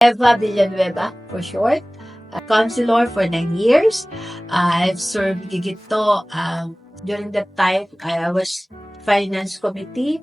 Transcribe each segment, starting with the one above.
Eva Villanueva for short. A counselor for nine years. Uh, I've served Gigito. Um, during that time, I was finance committee,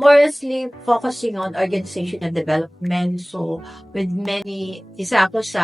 mostly focusing on organization and development. So, with many, isa ako sa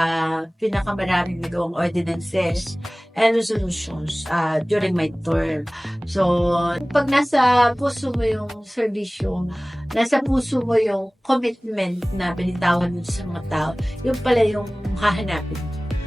pinakamaraming nagawang ordinances and resolutions uh, during my term. So, pag nasa puso mo yung servisyo, nasa puso mo yung commitment na binitawan mo sa mga tao, yun pala yung hahanapin.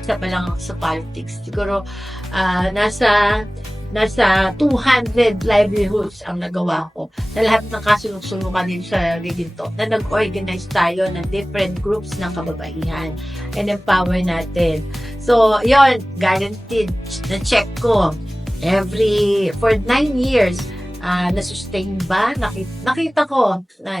Isa pa lang sa politics. Siguro, ah, nasa nasa 200 livelihoods ang nagawa ko na lahat ng kasulong-sulungan din sa Giginto na nag-organize tayo ng different groups ng kababaihan and empower natin. So, yon guaranteed na check ko every, for nine years, ah na-sustain ba? Nakita, nakita ko na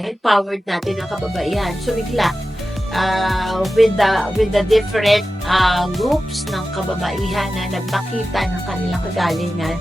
empowered natin ang kababaihan. Sumigla uh, with the with the different uh, groups ng kababaihan na nagpakita ng kanilang kagalingan.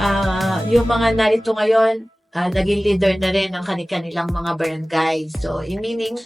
Uh, yung mga narito ngayon, uh, naging leader na rin ng kanilang mga barangay. So, in meaning,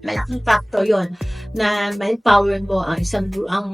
malaking factor yon na ma-empower mo ang isang ang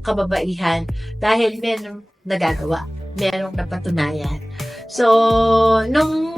kababaihan dahil merong nagagawa, merong napatunayan. So, nung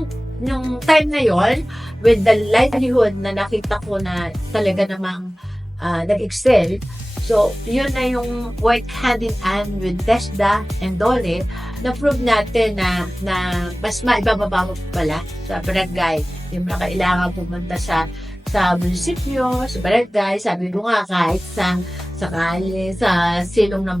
nung time na yon with the livelihood na nakita ko na talaga namang ah, nag-excel, so, yun na yung work hand in hand with TESDA and DOLE na prove natin na, na mas maibababa mo pala sa barangay. Yung na kailangan pumunta sa sa munisipyo, sa barangay, sabi mo nga kahit sa sa kali, sa silong ng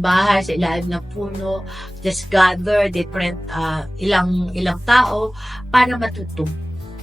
bahay, sa ilalim ng puno, just gather different ah, ilang ilang tao para matuto.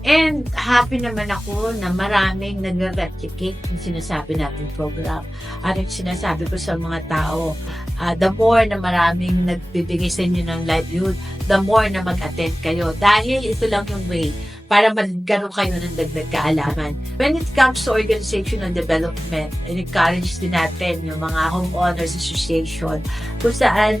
And happy naman ako na maraming nagre-replicate yung sinasabi natin program. At yung sinasabi ko sa mga tao, ah, the more na maraming nagbibigay sa inyo ng livelihood, the more na mag-attend kayo. Dahil ito lang yung way para magkaroon kayo ng dagdag kaalaman. When it comes to organizational development, encourage din natin yung mga homeowners association kung saan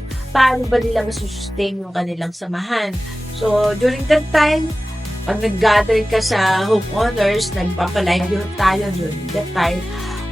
paano ba nila masustain yung kanilang samahan. So, during that time, pag nag-gather ka sa homeowners, nagpapalivelihood tayo during that time,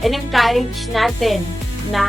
and encourage natin na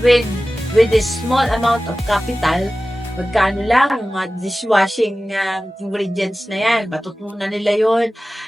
with with a small amount of capital, magkano lang yung mga dishwashing uh, ingredients na yan, matutunan nila yon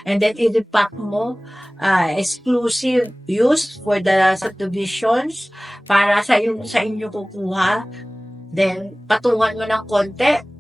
and then i-repack mo uh, exclusive use for the subdivisions para sa yung sa inyo kukuha. Then patungan mo ng konti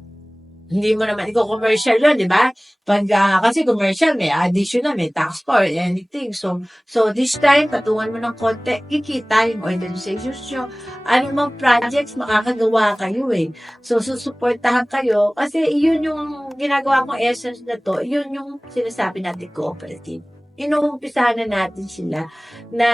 hindi mo naman iko-commercial yun, di ba? Pag, ah, kasi commercial, may additional, may tax pa or anything. So, so this time, patungan mo ng konti, kikita yung organizations nyo. Ano mang projects, makakagawa kayo eh. So, susuportahan kayo. Kasi yun yung ginagawa kong essence na to, yun yung sinasabi natin cooperative. Inuumpisahan na natin sila na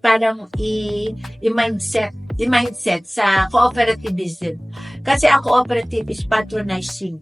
parang i- i-mindset i-mindset sa cooperativism. Kasi ang cooperative is patronizing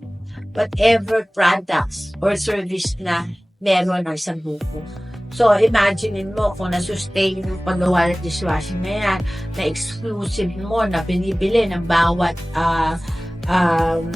whatever products or service na meron ng isang grupo. So, imaginein mo kung na-sustain yung paggawa ng dishwashing na yan, na exclusive mo, na binibili ng bawat ah, um,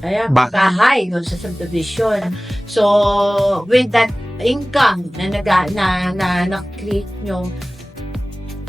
ayan, Ba- bahay yun sa subdivision. So, with that income na naga, na, na, na-create nyo,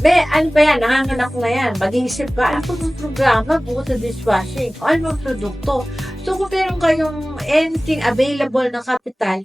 Be, ano ba yan? Nanganganak na yan. Mag-iisip ka, ano bang programa bukod sa dishwashing? O ano bang produkto? So, kung meron kayong anything available na capital,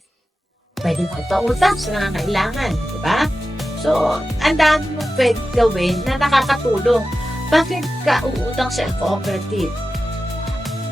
pwede mo ipautang sa nangangailangan. Di ba? So, ang dami mo pwede gawin na nakakatulong. Bakit ka uutang sa cooperative?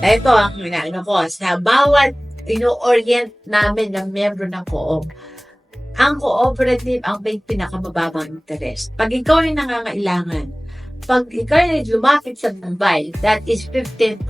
Ito ang inaano ko. Sa bawat ino-orient namin ng membro ng co-op, ang cooperative ang may pinakamababang interest. Pag ikaw ay nangangailangan, pag ikaw ay lumapit sa Mumbai, that is 15%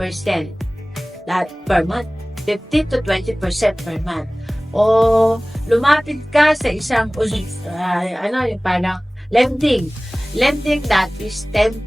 that per month. 15 to 20% per month. O lumapit ka sa isang uh, ano, yung parang lending. Lending that is 10%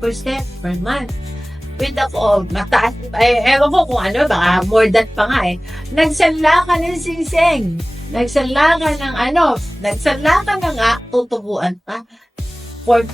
per month. With the oh, mataas, eh, ewan ko kung ano, baka more than pa nga eh. Nagsanla ka ng singseng Nagsanla ka ng ano, nagsanla ka na nga, tutubuan pa. 4%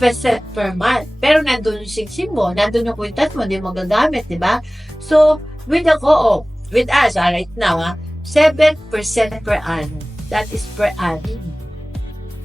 per month. Pero nandun yung singsing mo, nandun yung kwintas mo, hindi mo gagamit, di ba? So, with the co-op, with us, ah, right now, ah, 7% per annum. That is per annum.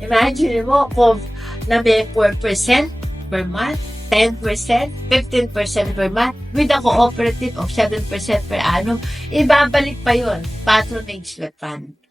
Imagine mo kung na may 4% per month, 10%, 15% per month, with a cooperative of 7% per annum, ibabalik pa yon patronage fund.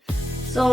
So,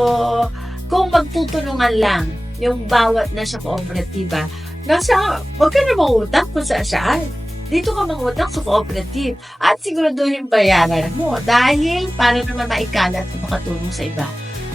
kung magtutulungan lang yung bawat nasa kooperatiba, nasa, huwag ka na mangutang kung saan saan. Dito ka mangutang sa cooperative at siguraduhin bayaran mo dahil para naman maikalat at makatulong sa iba.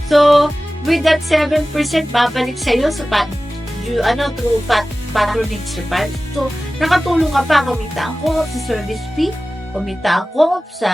So, with that 7%, babalik sa iyo sa pat, you, ano, through pat, patronage fund. So, nakatulong ka pa, kumita ang co sa service fee, kumita ako sa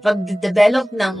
pag-develop ng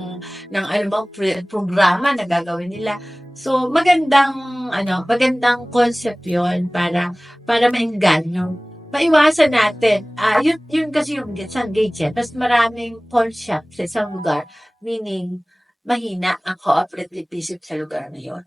ng ano bang programa na gagawin nila. So magandang ano, magandang concept 'yon para para maengganyo. Maiwasan natin. Ah, yun, yun kasi yung sa gauge yan. Mas maraming pawn shop sa isang lugar. Meaning, mahina ang cooperative isip sa lugar na yun.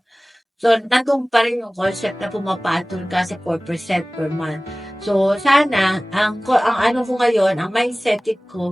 So, nandun pa rin yung concept na pumapatol ka sa 4% per month. So, sana, ang, ang ano ko ngayon, ang mindset ko,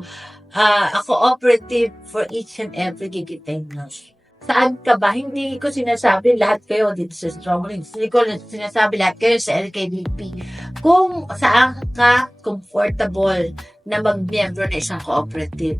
ah, a cooperative for each and every gigitengnos. Saan ka ba? Hindi ko sinasabi lahat kayo dito sa Strong Links. Hindi ko sinasabi lahat kayo sa LKDP. Kung saan ka comfortable na mag-member na isang cooperative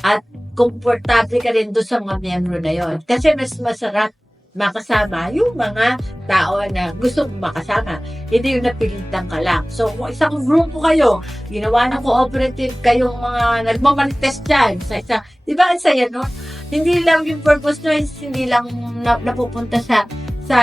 at komportable ka rin doon sa mga miyembro na yon. Kasi mas masarap makasama yung mga tao na gusto mong makasama. Hindi yung napilitan ka lang. So, kung isang grupo kayo, ginawa ng cooperative kayong mga nagmamanites dyan sa isa, di ba ang saya no? Hindi lang yung purpose is hindi lang na, napupunta sa sa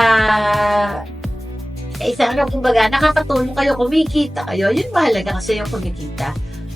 sa isang ano, kumbaga, nakakatulong kayo, kumikita kayo, yun mahalaga kasi yung kumikita.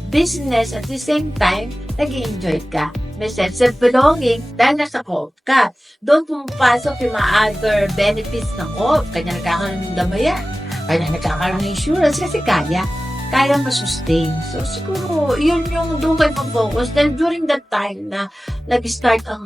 Business, at the same time, nag enjoy ka. May sense of belonging dahil nasa co-op ka. Doon pumapasok yung mga other benefits ng co-op. Kanya nagkakaroon ng damayan. Kanya nagkakaroon ng insurance kasi kaya. Kaya masustain. So, siguro, yun yung doon kayo mag-focus. Dahil during that time na nag-start ang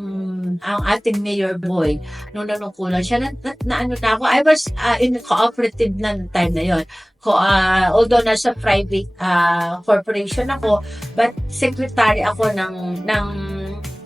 ang ating mayor boy, nung nanungkulan siya, na, na, na ano na ako, I was uh, in cooperative na time na yon. Ko, uh, although nasa private uh, corporation ako, but secretary ako ng ng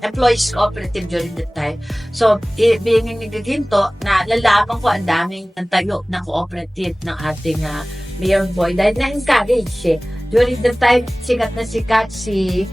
employees cooperative during that time. So, being in Ginto, na lalaman ko ang daming ng tayo na cooperative ng ating uh, Mayor Boy dahil na-encourage eh. During the time, sikat na sikat si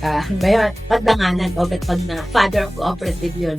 ah ba yun? Pagdanganan o pag na father of cooperative yun.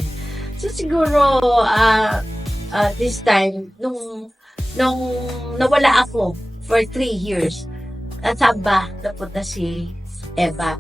So, siguro, ah ah, this time, nung, nung nawala ako for three years, at Samba, napunta si Eva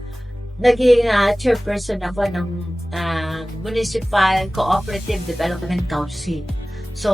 naging ah, chairperson ako ng ah, Municipal Cooperative Development Council. So,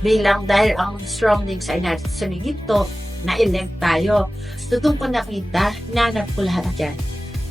bilang dahil ang strong links ay natin sa Migito, na-elect tayo. So, doon ko nakita, nanap ko lahat dyan.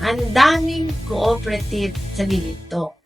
Ang daming cooperative sa Migito.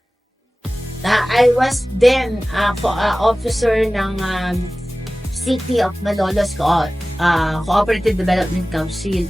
Na I was then uh, ah, officer ng um, City of Malolos Co- ah, Cooperative Development Council.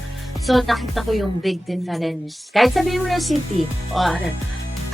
So, nakita ko yung big difference. Kahit sabihin mo ng city, o ano,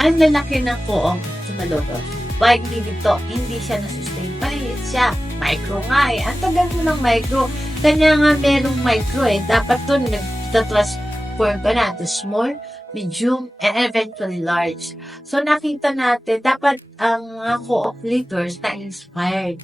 ang lalaki ng co-op sa Malolos. Why hindi dito? Hindi siya na-sustain. Maliit siya. Micro nga eh. Ang tagal mo ng micro. Kanya nga merong micro eh. Dapat to nagtatransform ka na to small, medium, and eventually large. So, nakita natin, dapat ang mga co-op leaders na inspired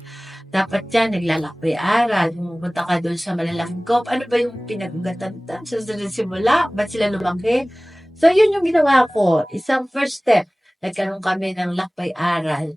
dapat yan, naglalakbay aral, pumunta ka doon sa malalaking co ano ba yung pinagugatan sa simula, ba't sila lumaki? So, yun yung ginawa ko. Isang first step, nagkaroon kami ng lakbay aral.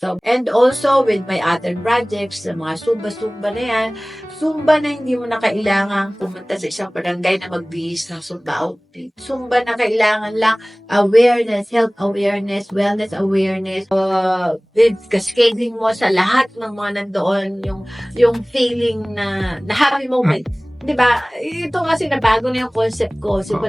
So, and also with my other projects, sa mga sumba-sumba na yan, sumba na hindi mo na kailangan pumunta sa isang barangay na magbihis ng sumba outfit. Sumba na kailangan lang awareness, health awareness, wellness awareness, uh, with cascading mo sa lahat ng mga nandoon, yung, yung feeling na, na happy moment. Di ba? Ito kasi nabago na yung concept ko. Siguro,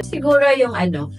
siguro yung ano,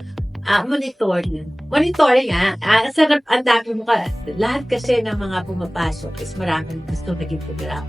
ah monitoring. Monitoring, ah. ah sarap, ang dami mo ka. Lahat kasi ng mga pumapasok is maraming gusto naging programa.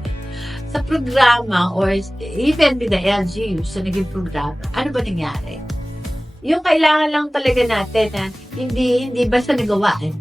Sa programa or even with the LGU sa naging programa, ano ba nangyari? Yung kailangan lang talaga natin na hindi hindi basta nagawaan.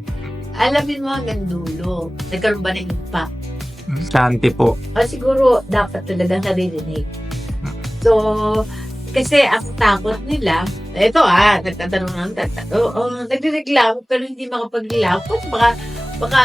Alamin mo hanggang dulo. Nagkaroon ba ng impact? Sante po. O siguro dapat talaga naririnig. So, kasi ang takot nila, ito ah, nagtatanong ng tatanong, oh, oh, nagrereklamo pero hindi makapagreklamo. Baka, baka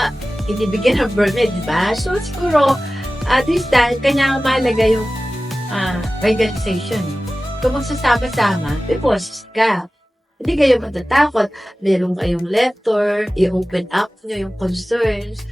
inibigyan ng permit, di ba? So, siguro, at this time, kanya mahalaga yung ah, organization. Kung magsasama-sama, may boses ka. Hindi kayo matatakot. Meron kayong letter, i-open up nyo yung concerns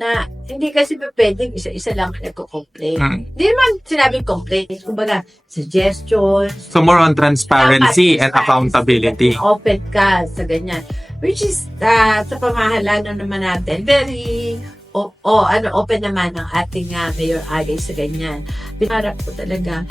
na hindi kasi pa pwedeng isa-isa lang nagko-complain. Mm. Hindi naman sinabing complaint. Kumbaga, suggestions, So more on transparency and accountability. Open ka sa ganyan. Which is, ah, sa pamahalaan naman natin, very, o, o, ano, open naman ang ating uh, Mayor Agay sa ganyan. Pinarap ko talaga,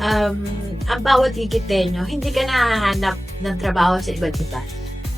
um, ang bawat higitenyo, hindi ka nahahanap ng trabaho sa iba't iba.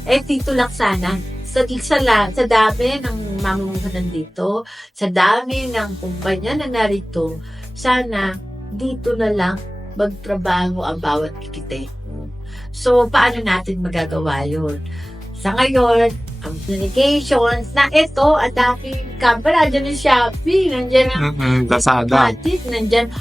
Eh, dito lang sana. Sa, sa, la- sa dami ng mamumuhunan dito, sa dami ng kumpanya na narito, sana dito na lang magtrabaho ang bawat higitenyo. So, paano natin magagawa yun? Sa ngayon, ang communications, na ito, ang daming camera, nandiyan yung Shopee, nandiyan ang Mm-mm, Lazada. Matic,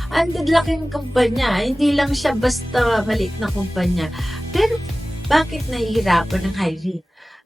ang laking kumpanya. Hindi lang siya basta maliit na kumpanya. Pero, bakit nahihirapan ng hiring?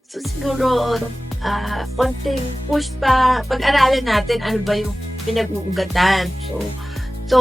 So, siguro, ah konting push pa, pag-aralan natin ano ba yung pinag-uugatan. So, so,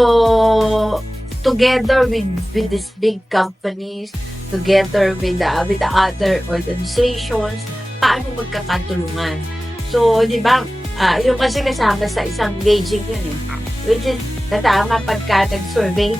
together with, with these big companies, together with the, with the other organizations, paano magkakatulungan. So, di ba, ah yung kasi kasama sa isang gauging yun eh. Which is, kasama pagka nag-survey,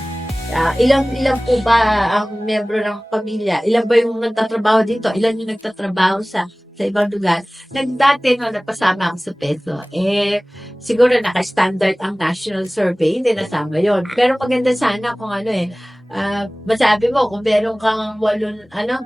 ah, ilang ilang po ba ang membro ng pamilya? Ilan ba yung nagtatrabaho dito? Ilan yung nagtatrabaho sa sa ibang lugar? Nagdati no, napasama ako sa peso. Eh, siguro naka-standard ang national survey, hindi nasama yon Pero maganda sana kung ano eh, ah, masabi mo, kung meron kang walon, ano,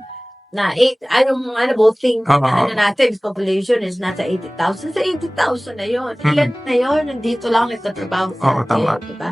na eight, anong, ano, voting, Oo. ano natin, population is nasa 80,000. Sa 80,000 na yon Ilan na yon Nandito lang nagtatrabaho sa tama. atin, diba?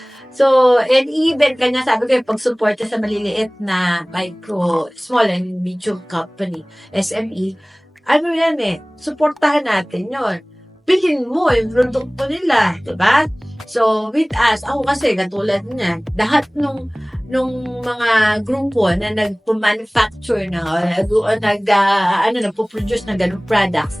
So, and even, kanya sabi ko, yung pag-suporta sa maliliit na micro, small and medium company, SME, ano yan eh, suportahan natin yon Bilhin mo yung produkto nila, di ba? So, with us, ako kasi, katulad niya, lahat nung nung mga grupo na nagpo-manufacture na o nag, ah, ano nagpo-produce ng ganung products,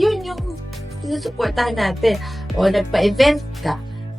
yun yung sinusuportahan natin. O nagpa-event ka,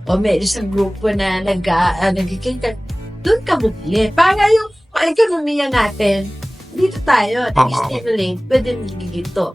o may isang grupo na nag, uh, nagkikita, doon ka bumili. Para yung ekonomiya natin, dito tayo, nag-stimulate, pwede nagigito.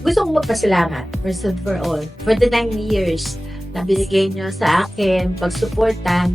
Gusto kong magpasalamat, first and for all, for the nine years na binigay nyo sa akin, pagsuporta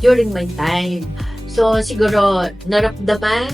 during my time. So, siguro, naramdaman,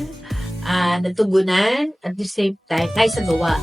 ah natugunan, at the same time, ay sa gawa.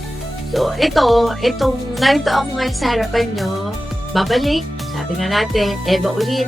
So, ito, itong, narito ako ngayon sa harapan nyo, babalik, nga natin, eba ulit,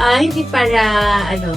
ah hindi para, ano,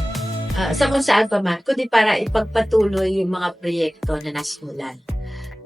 ah, sa kung saan pa man, kundi para ipagpatuloy yung mga proyekto na nasimulan.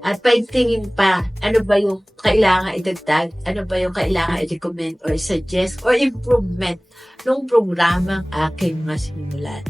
At paigtingin pa, ano ba yung kailangan idagdag, ano ba yung kailangan i-recommend or suggest or improvement ng programang aking masimulan.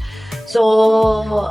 So,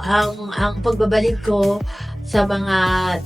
ang ang pagbabalik ko sa mga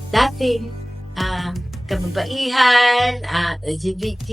dating ah, kababaihan, uh, LGBT,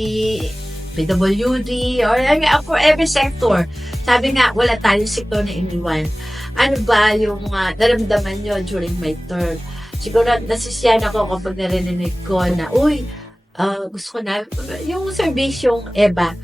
PWD, or uh, for every sector. Sabi nga, wala tayong sektor na iniwan. Ano ba yung uh, naramdaman nyo during my term? Siguro nasisiyan ako kapag narinig ko na, uy, ah, gusto ko na, yung serbisyong EBA,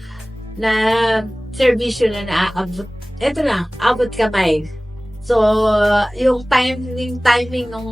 na serbisyo na naaabot, eto na, abot kamay. So, yung time, yung timing ng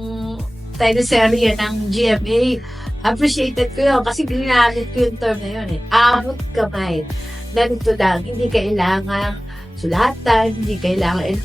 teleserye ng GMA, appreciated ko yun kasi ginamit ko yung term na yun eh. Abot kamay. Ganito lang, hindi kailangan sulatan, hindi kailangan,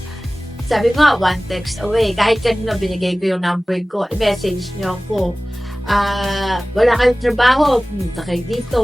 sabi ko nga, one text away. Kahit kanina binigay ko yung number ko, message niyo ako. Ah, wala kayong trabaho, pumunta kayo dito.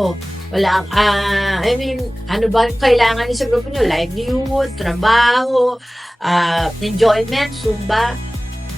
Wala, ah, I mean, ano ba yung kailangan niyo sa grupo niyo? Livelihood, trabaho, ah, enjoyment, zumba.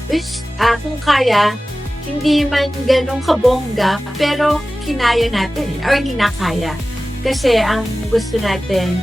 Which, ah, kung kaya, hindi man ganun kabongga, pero kinaya natin or kinakaya. Kasi ang gusto natin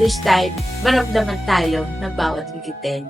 this time, maramdaman tayo ng bawat gigiten.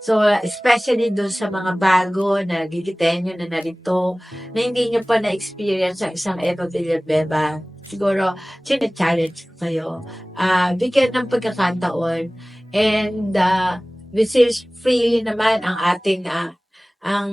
So, especially doon sa mga bago na gigitenyo na narito, na hindi nyo pa na-experience ang isang Eva Villanueva, siguro, challenge ko kayo. Ah, bigyan ng pagkakataon and uh, which is freely naman ang ating ah, ang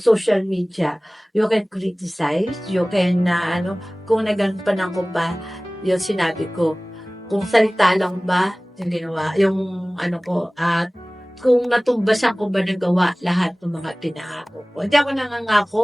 social media. You can criticize, you can, na ano, kung nagampanan ko ba, yung sinabi ko, kung salita lang ba, yung ginawa, yung ano ko, at kung natumbasan ko ba nagawa lahat ng mga pinangako ko. Hindi ako nangangako,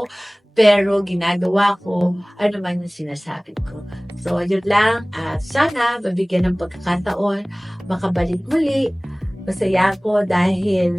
pero ginagawa ko ano man yung sinasabi ko. So, yun lang. At sana, mabigyan ng pagkakataon, makabalik muli. Masaya ako dahil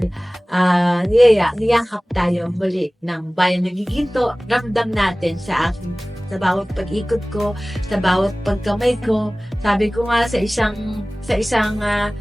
uh, niyaya, niyakap tayo muli ng bayan ng Giginto. Ramdam natin sa aking sa bawat pag-ikot ko, sa bawat pagkamay ko. Sabi ko nga sa isang sa isang ah,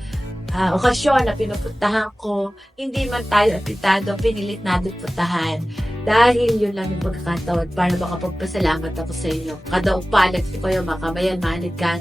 ah, okasyon na pinupuntahan ko, hindi man tayo apitado, pinilit natin puntahan. Dahil yun lang yung pagkakataon para makapagpasalamat ako sa inyo. Kada upalag ko kayo, makamayan, manikan,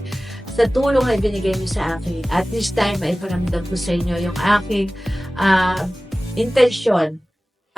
sa tulong na binigay niyo sa akin. At this time, ay paramdam ko sa inyo yung aking ah, intensyon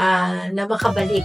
ah, na makabalik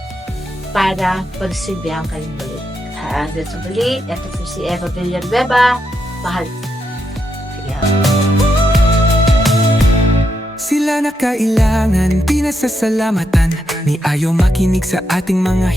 para pagsilbihan kayo muli. Hanggang sa muli, ito po si Eva Villanueva. Mahal. Sige. Sila na kailangan, pinasasalamatan Ni ayaw makinig sa ating mga